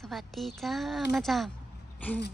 สวัสดีจ้า มาจ้า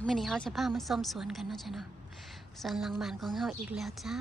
มื่อนี้เขาจะพามาส้มสวนกันเนาะจ้ะเนาะสวนหลังบ้านของเฮาอีกแล้วจ้า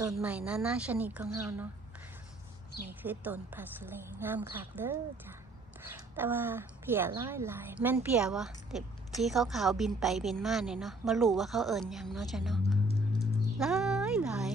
ต้นใหม่นานาชนิดของเฮาเนาะนี่คือต้นพัสเลงามคักเด้อจ้าแต่ว่าเพียหลายหลายแม่นเพียวะที่ที่เขาขาวบินไปบินมาเนี่ยเนาะมารู้ว่าเขาเอิญยังเนาะจ้ะเนาะหลายหลาย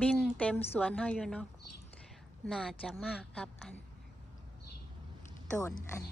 บินเต็มสวนเฮาอยู่เนาะน่าจะมากครับอัน ต้นอัน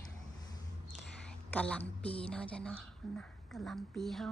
กะลำปีเนาะจ้ะเนาะนะกะลำปีเฮา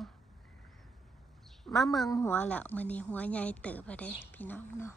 มาเมืองหัวแล้วมือนี้หัวใหญ่เติบอะเด้พี่น้องเนาะ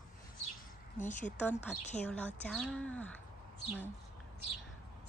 นี่คือต้นผักเคลเราจ้าเมือง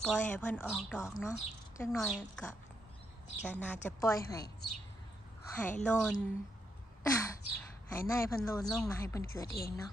ปล่อยให้เพิ่นออกดอกเนาะจังหน่อยก็จะนาจะปล่อยให้ให้โลนให้นายเพิ่นโลนลงแล้วให้เพิ่นเกิดเองเนาะ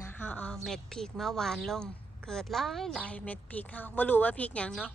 นะเฮาเอาเม็ดพริกมาหวานลง เกิดหลายหลายเม็ดพริกเขาบ่รู้ว่าพริกยังเนาะ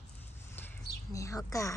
นี่เขากา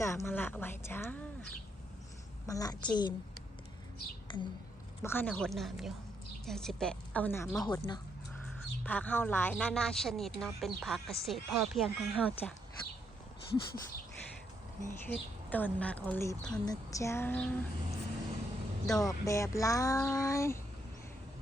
กามาละไว้จ้ามาละจีน อันบ่ค่อยน่ะหดน้ำอยู่อยากสิแปะเอาน้ำมาหดเนาะผักเฮาหลายนานาชนิดเนาะเป็นผักเกษตรพ่อเพียงของเฮาจ้ะนี่คือต้นมากโอลีฟเฮานะจ้าดอกแบบลาย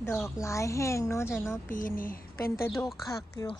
ดอกหลายแห้งเนาะจ้ะเนาะปีนี้เป็นตะโดกคักอยู่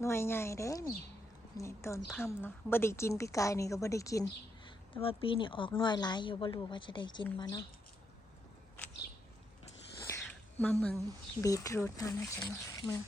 หน่วยใหญ่เด้นี่นี่ต้นพัมเนาะบ่ได้กินปีกายนี่ก็บ่ได้กิน แต่ว่าปีนี้ออกหน่วยหลายอยู่บ่รู้ว่าจะได้กินมาเนาะมาเมืองบีทรูทนาะนะจ๊ะเนาะเมือง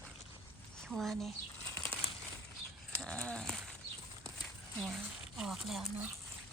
ว่านี่อ่าหัวออกแล้วเนาะ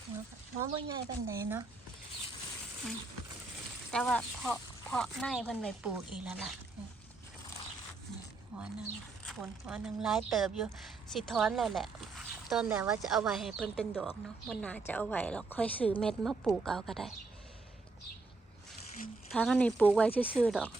หัวหัวบ่ใหญ่ปานใดเนาะแต่ว่าเพาะ เพาะในเพิ่นไปปลูกอีกแล้วล่ะหัวหนึงผลหัวหนึงหลายเติบอยู่สิท้อนแล้วแหละตอนแรกว่าจะเอาไว้ให้เพิ่นเป็นดอกเนาะวันหนาจะเอาไว้แล้วค่อยซื้อเม็ดมาปลูกเอาก็ได้ถ้าอันนี้ปลูกไว้ซื่อๆดอก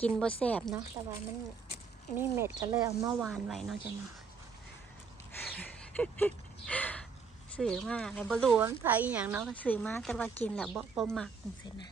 กินบ่แซ่บเนาะแต่ว่ามันมีเม็ดก็เลยเอามาหวานไว้เนาะจ้ะเนาะซื้อมาแล้วบ่รู้ว่ามันพาอีหยังเนาะก็ซื้อมากแต่ว่ากินแล้วบ่บ่มักจังซี่นะ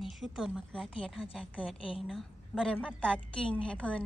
นี่คือต้นมะเขือเทศเขาจะเกิดเองเนาะบ่ได้มาตัดกิ่งให้เพิ่น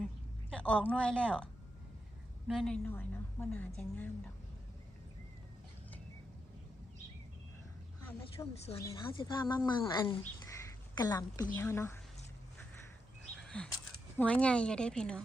ออกน่วยแล้วน้อยหน่อยๆเนาะว่านาจะงามดอกพามาชมสวนเลยเขาสิพามาเมืองอันกระหล่ำปีเขาเนาะหัวใหญ่อยู่ได้พี่น้อง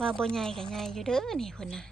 ว่าบ่ใหญ่กับใหญ่อยู่เด้อนี่คนน่ะ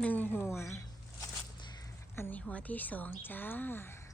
หนึ่งหัว อันนี้หัวที่สองจ้า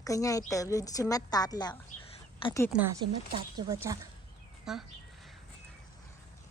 ก็ใหญ่เติบอยู่สิมาตัดแล้ว อาทิตย์หน้าสิมาตัดอยู่บ่จ้ะเนาะ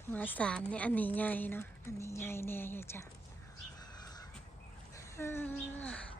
หัวสามเนี่ยอันนี้ใหญ่เนาะอันนี้ใหญ่แน่อยู่จ้ะ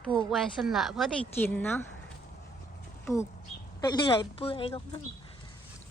ปลูกไว้สำหรับเพราะได้กินเนาะปลูกไปเรื่อยเปื่อยก็มัน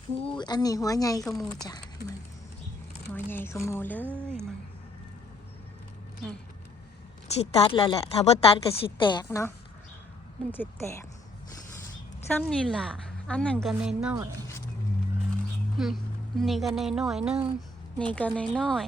อู้อันนี้หัวใหญ่ก็มูจ้ะมันหัวใหญ่ก็มูเลยมันอืมสิตัดแล้วแหละถ้าบ่ตัดก็สิแตกเนาะมันสิแตกซ้ำนี่ล่ะ อันนั้นก็ในน้อยๆอืมอันนี้ก็ในน้อยๆหนึงนี่ก็น้อย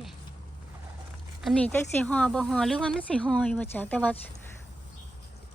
ๆอันนี้จักสีหอบ่หอหรือว่ามันสีหออยู่ว่าจักแต่ว่า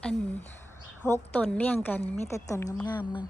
อันหกต้นเลี้ยงกันมีแต่ต้นงามๆมึง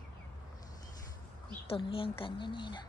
หกต้นเลี้ยงกันอยังนี่นะ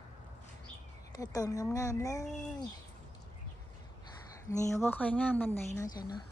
แต่ต้นงามๆเลยนี่ก็บ่ค่อยงามมันไหนเนาะจ้ะเนาะ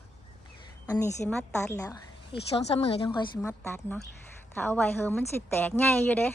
อันนี้สิมาตัดแล้ว อีกช่องเสมอจังค่อยสิมาตัดเนาะ ถ้าเอาไว้เฮอมันสิแตกใหญ่อยู่เด้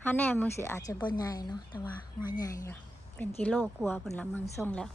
ถ้าแน่มึงสิอาจจะบ่ใหญ่เนาะแต่ว่าหัวใหญ่อยู่เป็นกิโลกลัวผลละมืองส่งแล้ว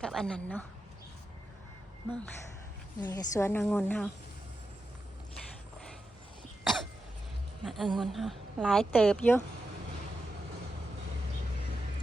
กับอันนั้นเนาะมั่งนี่ก็สวนองุ่นเฮามาองุ่นเฮาหลายเติบอยู่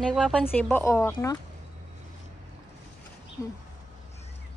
นึกว่าเพิ่นสีบ่ออกเนาะ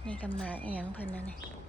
นี่ก็มาอหย่างเพิ่นนั่นนี่อืม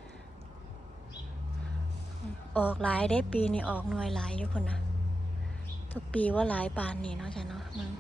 ออกหลายได้ปีนี้ออกหน่วยหลายอยู่คนนะทุกปีว่าหลายปานนี่เนาะจ้ะเนาะมึง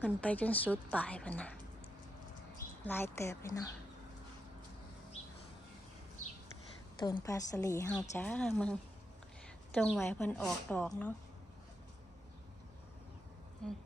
กันไปจนสุดปลายพะนะลายเติบไปเนาะต้นพาสลีเฮาจ้ามึงจงไว้เพิ่นออกดอกเนาะอืม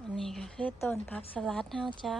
อันนี้ก็ คือต้นผักสลัดเฮาจ้า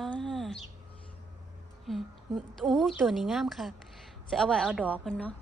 อู้ตัวนี้งามค่ะ จะเอาไว้เอาดอกเพิ่นเนาะ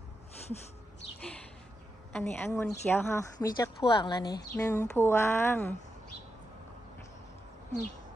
อันนี้องุ่นเขียวเฮามีจักพวงแล้วนี่หนึ่งพวง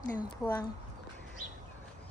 หนึ่งพวง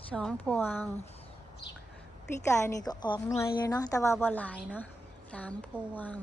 สองพวง พี่กายนี่ก็ออกหน่วยเลยเนาะ แต่ว่าบ่หลายเนาะสามพวง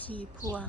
สี่พวง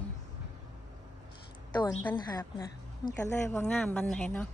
ต้นปัญหักนะ มันก็เลยว่างามบันไหนเนาะ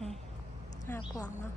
อืมห้าพวงเนาะ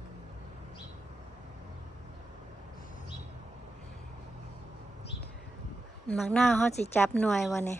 มักหน้าเขาสิจับหน่วยวันนี้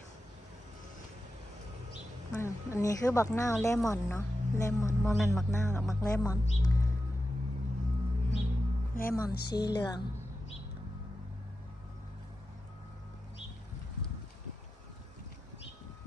อันนี้คือบักหน้าเลมอนเนาะ เลมอนโมเมนมักหน้าวหรอกมักเลมอน เลมอนสีเหลือง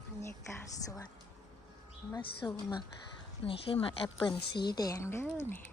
บรรยากาศสวนมาสูมัก นนี้คือมักแอปเปิลสีแดงเด้อเนี่ย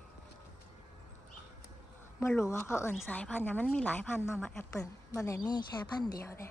มารู้ว่าเขาเอิ่นสายพันธุ์เนี่ยมันมีหลายพันธุ์เนาะมักแอปเปิลบ่ได้มีแค่พันธุ์เดียวเด้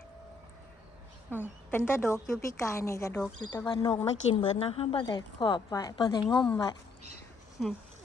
อืมเป็นตะดกอยู่พี่กายนี่กระดกอยู่แต่ว่านกไม่กินเบิดนะคะบ่ได้ขอบไว้บ่ได้ง่มไว้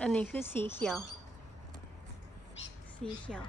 อันนี้คือสีเขียว สีเขียว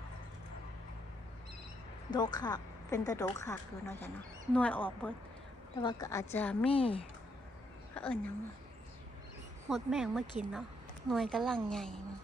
โดกค่ะเป็นตะดกค่ะอยู่เนาะจ้ะเนาะหน่วยออกเบิดแต่ว่าก็อาจจะมีเขาเอิ้นยังวะ หมดแมงมากินเนาะหน่วยกำลังใหญ่นาะ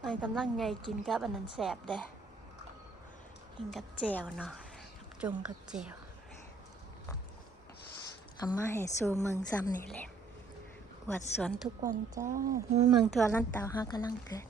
หน่วยกำลังใหญ่กินกับอันนั้นแสบเด้กินกับแจวเนาะกับจงกับเจียวเอามาให้สูเมืองซ้ำนี่แหละอวดสวนทุกวันจ้าเมืองทัวลันเต่าฮากำลังเกิด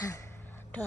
ฮะทัว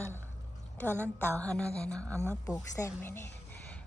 ทัวลันเต่าฮาน่าจะเนาะเอามาปลูกแซงไว้เนี่ย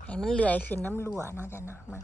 ให้มันเลื่อยขึ้นน้ำหลัวเนาะจ้ะเนาะมัน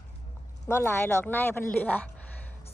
บ่หลายหรอกในพันเหลือ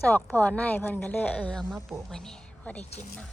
ศอกพอในเพิ่นก็เลยเออเอามาปลูกไว้นี่พอได้กินเนาะ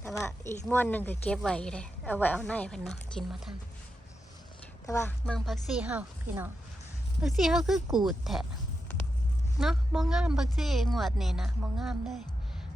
แต่ว่าอีกม้วนหนึ่งก็เก็บไว้อยู่เลยเอาไว้เอาในเพิ่นเนาะกินมาทันแต่ว่าเมืองพักซี่เฮาพี่น้องพักซี่เฮาคือกูดแท้เนาะบ่งามพักซี่งวดนี่นะบ่งามเลย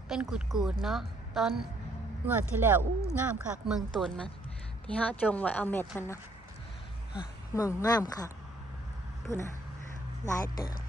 เป็นกูดกูดเนาะตอนงวดที่แล้วอู้งามคักเมืองตนมันที่เฮาจงไว้เอาเม็ดมันเนาะอะเมืองงามคักพูดนะหลายเติบ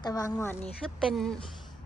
แต่ว่างวดนี้คือเป็น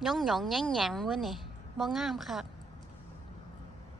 ย่องหยองแย่งแยงๆเว้ยนี่บ่งามคัก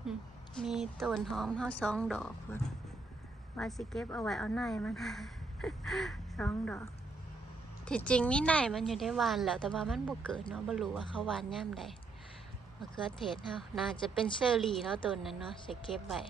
อืมมีต้นหอมเฮาสองดอกพุ่นว่าสิเก็บเอาไว้เอาในมันสองดอกที่จริงมีในมันอยู่ในวานแล้ว แต่ว่ามันบ่เกิดเนาะบ่รู้ว่าเขาวานย่ำใดมะเขือเทศเนาะน่าจะเป็นเชอร์รี่เนาะต้นนั้นเนาะสิเก็บไว้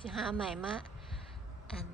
สิหาใหม่มาอัน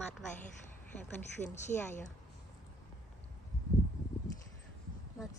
มัดไว้ให้เป็นคืนเขี้ยอยู่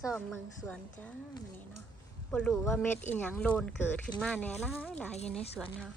มาซ่อมเมืองสวนจ้ามื้อนี้เนาะบ่รู้ว่าเม็ดอีหยังโลนเกิดขึ้นมาแน่หลายหลายอยู่ในสวนเฮาะ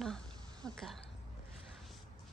เนาะโอเค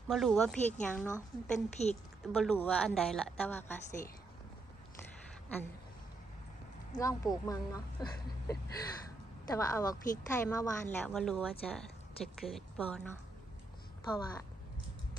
บ่รู้ว่าพริกหยังเนาะมันเป็นพริกบ่รู้ว่าอันใดละแต่ว่ากะสิอันลองปลูกเมืองเนาะแต่ว่าเอาบักพริกไทยมาวานแล้วบ่รู้ว่าจะจะเกิดบ่เนาะเพราะว่า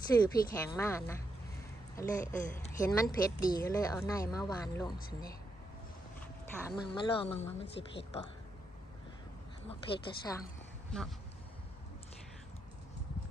ซื้อพริกแห้งมากนะ ก็เลยเออ เห็นมันเผ็ดดีก็เลยเอาในมาหวานลงซั่นเดถามมึงมารอมึงว่ามันสิเผ็ดบ่บ่เผ็ดก็ช่างเนาะ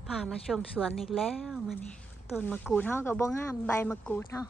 พามาชมสวนอีกแล้วมันนี่ต้นมะกรูดเฮากับบ่งามใบมะกรูดเฮา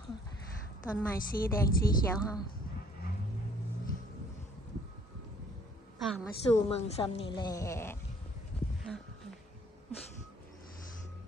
ต้นไม้สีแดงสีเขียวเฮาพามาสู่เมืองซ้ำนี่แหละนะ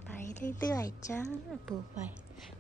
ไปเรื่อยๆจ้าปลูกไป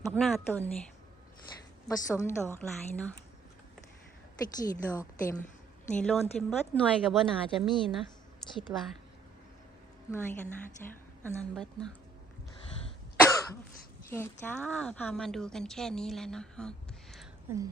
มักหน้าต้นเนี่ยผสมดอกหลายเนาะตะกี้ดอกเต็มนี่โลนทิมเบิดหน่วยกับบ่นาจะมีนะ คิดว่าหน่วยกันนาจะอันนั้นเบิร์ดเนาะโอเคจ้า พามาดูกันแค่นี้แหล้วเนาะฮะอืม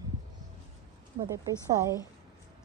บ่ได้ไปใส่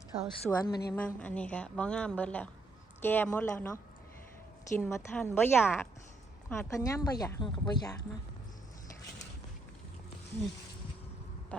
เขาสวนมันนี่มั่งอันนี้ก็บ่งามเบิดแล้ว แก่หมดแล้วเนาะกินมาท่านบ่อยากหาดพันย่ำบ่อยากมันก็บ่อยากเนาะ ไป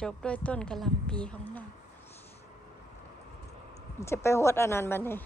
จบด้วยต้นกระลำปีของเรา จะไปหดอันนั้นบัดนี้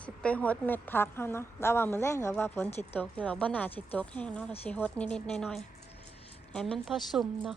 สิไปฮดเม็ดพักเขาเนาะแต่ว่ามื้อแรงกก็ว่าฝนสิตกอยู่หรอกบ่น่าสิตกแห้งเนาะก็สิฮดนิดๆหน่อยๆให้มันพอซุ่มเนาะ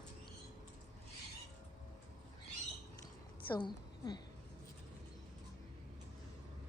ซุ่ม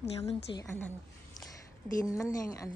เดี๋ยวมันสิอันนั้น ดินมันแห้งอัน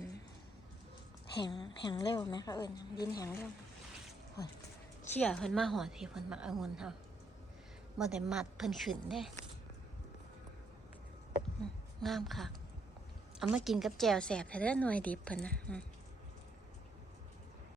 แห้งแห้งเร็วไหมคะเอิญดินแห้งเร็ว เขี่ยเพิ่นมาหอดพี่เพิ่นมักองุ่นเฮาบ่ได้มัดเพิ่นขึ้นเด้งามค่ะ เอามากินกับแจวแสบแต่เด้อหน่อยดิบเพิ่นนะ